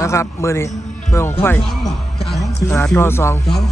นะครับมือนี้เมือของไฟของศูนย์ขนาดรอสองสอง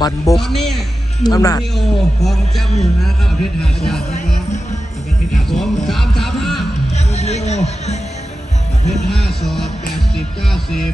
บันบกนนี้อำนาจลูกวิโอของแจ้มหนึ่งนะครับเพชรหาสองนะครับเป็นพชรหาสองสามสามห้าวิโอเพชรห้าสองแปดสิบเก้าสิบ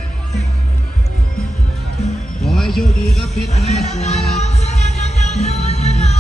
ขอให้โชคดีครับเพชรห้าสอง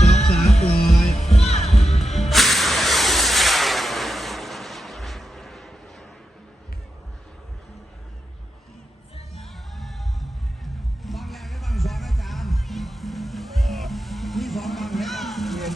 สองสามปล่อย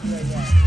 เรียนเรีย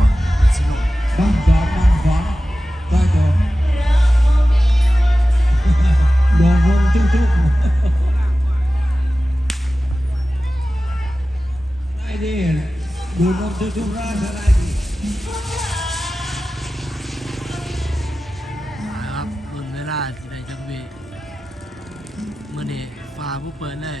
าผู้เปิดเลย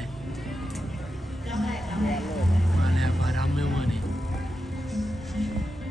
มาแล้วฟ้าดำไม่มือนี้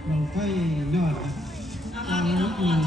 เราไฟยอดตอนนี้อีก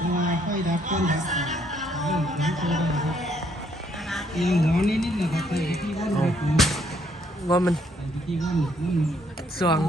เวลาไฟดับก้นดับเรื่องของตัวได้ครับเอียงหัวนิดๆนะครับใส่ที่ว่านครับผมว่ามันใส่ที่ว่านว่านสว่าง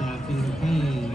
จากเป็นไฟ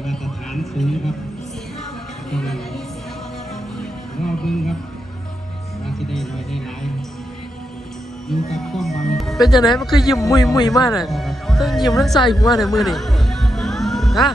มาตรฐานสูงครับต้องรอเบิ่งครับว่าจะได้น้อยได้หลายอยู่กับความบังเป็นยังไงมันคือยิ้มมุยมุยๆมากเลยทั้งยิ้มทั้งใส่หัวในมือนี่ฮะ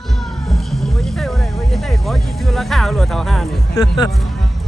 ไม่ใช่อะไรไม่ใช่ขอกินคือราคาหลวดเท่าห้านี่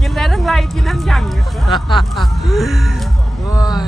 กินแล้วทั้งไรกินทั้งยังโอ้ย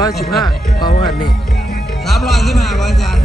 ร้อยสิบห้าเบาหันนี่สามร้อยสิบห้าบอาจารย์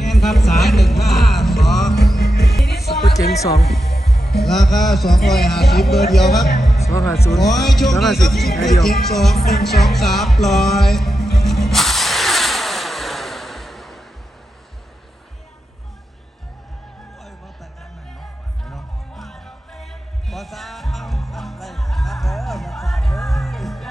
แอนครับสาสามยหหนึ่นึ่งงห้าห้าสองผู้เจ๋งสองราคาสองร้อยห้าสิบเบอร์เดียวครับสองห้าศูนย์ขอให้โชคสองดีห้าคสิรับบซุปเปให้อเดียวร์เจ็ดสองหนึ่งสองสามปล่อย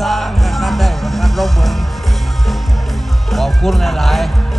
สร้างกันคัดได้กันคัดลบเบิงขอบคุณหลาย ๆ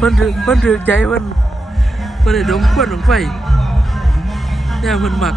เพิ่นเพิ่นถือเพิ่นถือใจเพิ่นเพิ่นได้ดมควันของไฟแน่เพิ่นมัก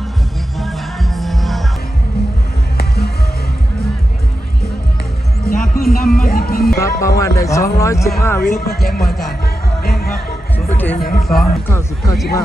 จาพื้นดำมันจะเป็นครับบางวันได้สองร้อยสิบห้าวิซุปเปอร์เจ๋งบริจาคแป้ครับผู้เจ๋งสองเก้าสิบเก้าสิบห้า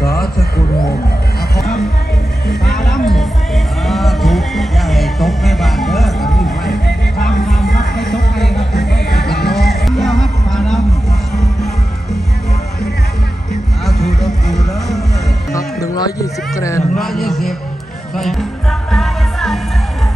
สอสกุลวงศ์ครับปลาดำ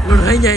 รถให้ใหญ่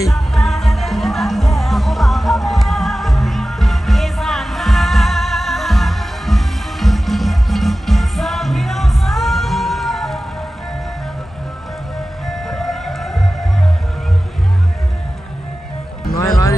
น้อยร้อ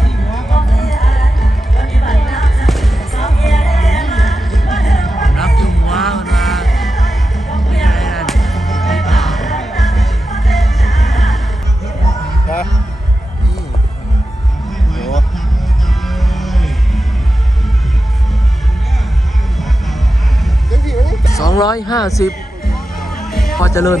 250 พอเจริญ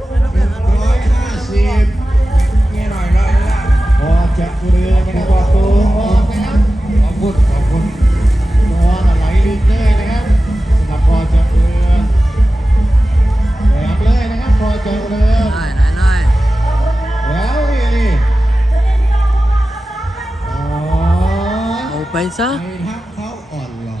ซะไปทักเขาอ่อนหล่อ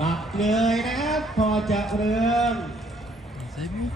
ปักเลยนะครับพอจะเรือใส่มุก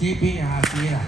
กี่ปีหาปีล่ะ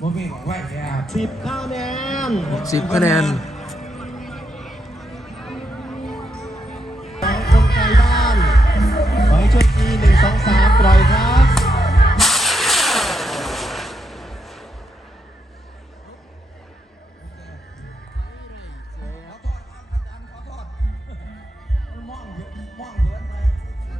บ่มีของไหวแค่สิบคะแนน10คะแนน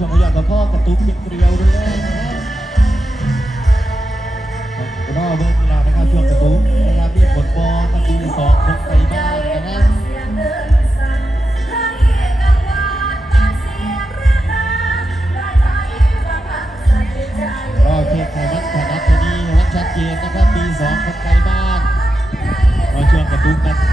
ชมพยอดกับพ่อกระตุกเปียกเกลียวด้วย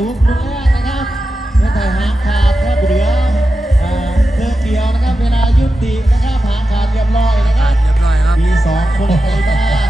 ตุกรุ่นแรกนะครับเมื่อไทยหางขาดครับเหลืออ่าเพิ่มเดียวนะครับเวลายุตินะครับหางขาดเรียบร้อยนะครับเรียบร้อยครับปีสองคนใกล้บ้าน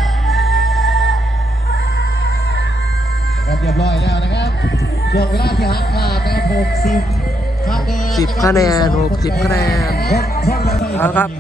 นะครับเรียบร้อยแล้วนะครับช่วงเวลาที่หางขาดนะครับหกสิบคะแนน10คะแนน60คะแนนเอาครับ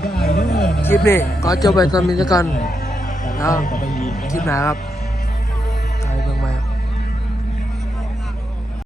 คลิปนี้ก็จบไปตอนนี้แล้วกันแล้วคลิปหน้าครับ